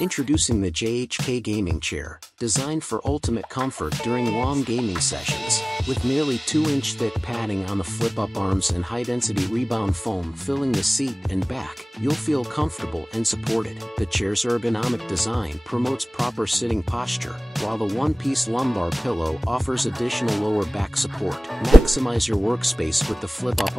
Introducing the JHK Gaming Chair, designed for ultimate comfort during long gaming sessions. With nearly 2-inch thick padding on the flip-up arms and high-density rebound foam filling the seat and back, you'll feel comfortable and supported. The chair's ergonomic design promotes proper sitting posture, while the one-piece lumbar pillow offers additional lower back support. Maximize your workspace with the flip-up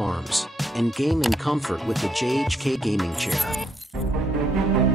arms, and game in comfort with the JHK Gaming Chair.